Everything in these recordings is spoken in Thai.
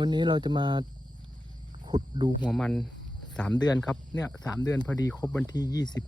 วันนี้เราจะมาขุดดูหัวมันสามเดือนครับ เนี่ยสามเดือนพอดีครบวันที่ยี่สิบ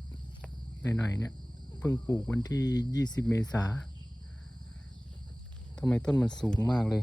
หน่อยๆเนี่ยเพิ่งปลูกวันที่ยี่สิบเมษาทำไมต้นมันสูงมากเลย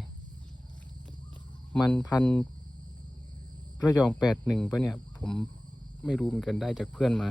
มันพันระยองแปดหนึ่งปะเนี่ย ผมไม่รู้เหมือนกันได้จากเพื่อนมา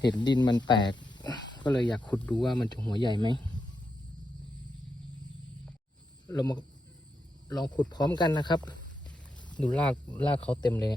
เห็นดินมันแตก ก็เลยอยากขุดดูว่ามันจะหัวใหญ่ไหมเรามา ลองขุดพร้อมกันนะครับ ดูรากรากเขาเต็มเลย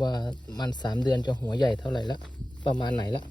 ว่ามันสามเดือนจะหัวใหญ่เท่าไหร่ละประมาณไหนละ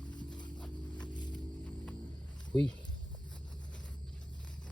อุ้ย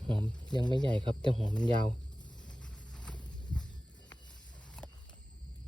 หัวยังไม่ใหญ่ครับ แต่หัวมันยาว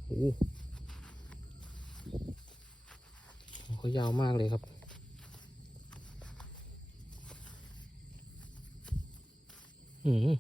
โอ้โหหัวเขายาวมากเลยครับ อืม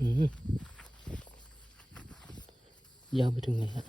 อืมยาวไปถึงไหนฮะ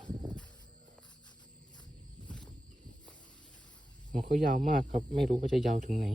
หัวเขายาวมากครับ ไม่รู้ว่าจะยาวถึงไหน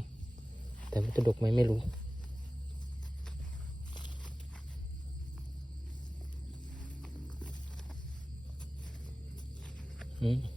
แต่ว่าจะดกไหมไม่รู้อืม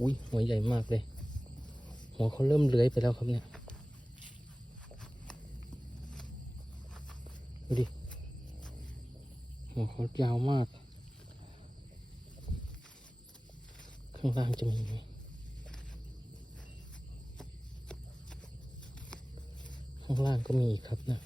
อุ้ยหัวใหญ่มากเลย หัวเขาเริ่มเลื้อยไปแล้วครับเนี่ย ดูดิ หัวเขายาวมาก ข้างล่างจะมีไหมข้างล่างก็มีอีกครับนะ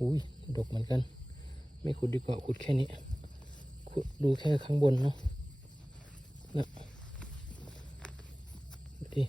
อุ้ย ดกเหมือนกัน ไม่ขุดดีกว่าขุดแค่นี้ ขุดดูแค่ข้างบนเนาะนะดูดิ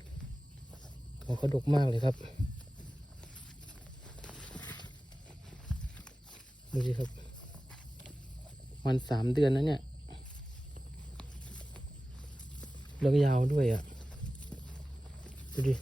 หัวเขาดกมากเลยครับ ดูสิครับมันสามเดือนนะเนี่ยแล้วก็ยาวด้วยอะ่ะ ดูดิ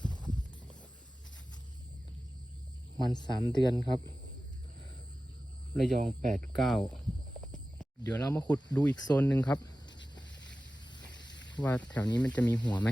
มันสามเดือนครับ ระยองแปดเก้า เดี๋ยวเรามาขุดดูอีกโซนหนึ่งครับ ว่าแถวนี้มันจะมีหัวไหม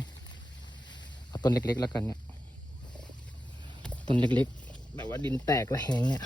เอาต้นเล็กๆแล้วกันเนี่ย ต้นเล็กๆ แบบว่าดินแตกระแหงเนี่ย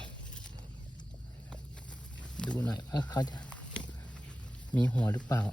ดูหน่อยว่าเขาจะ มีหัวหรือเปล่า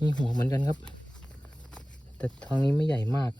มีหัวเหมือนกันครับ แต่ทางนี้ไม่ใหญ่มาก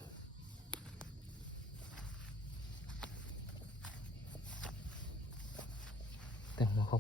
แต่หัวเขา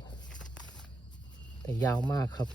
แต่ยาวมากครับ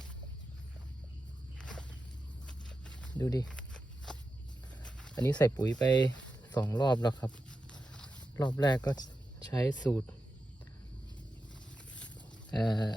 ดูดิ อันนี้ใส่ปุ๋ยไปสองรอบแล้วครับ รอบแรกก็ใช้สูตรเอ่อ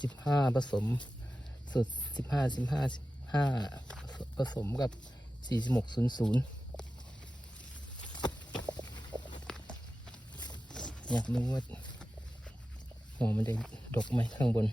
สิบห้าผสม สูตรสิบห้าสิบห้าสิบห้าผสมกับสี่สิบหกศูนย์ศูนย์อยากรู้ว่าหัวมันจะดกไหมข้างบน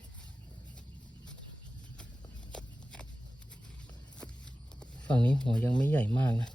ฝั่งนี้หัวยังไม่ใหญ่มากนะ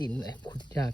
ดินแอบขุดยาก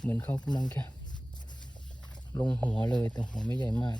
เหมือนเขากำลังจะลงหัวเลยแต่หัวไม่ใหญ่มาก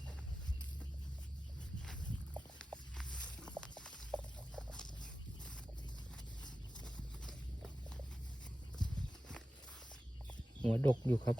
หัวดกอยู่ครับ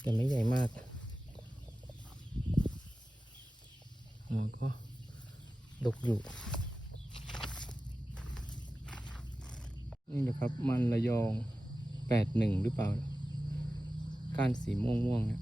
แต่ไม่ใหญ่มากหัวก็ดกอยู่นี่นะครับมันระยองแปดหนึ่งหรือเปล่า ก้านสีม่วงม่วงๆเนี่ย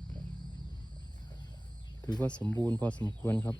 ถือว่าสมบูรณ์พอสมควรครับ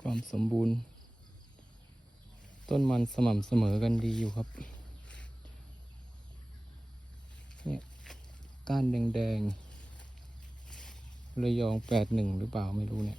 ความสมบูรณ์ ต้นมันสม่ำเสมอกันดีอยู่ครับ เนี่ยก้านแดงๆระยองแปดหนึ่งหรือเปล่าไม่รู้เนี่ย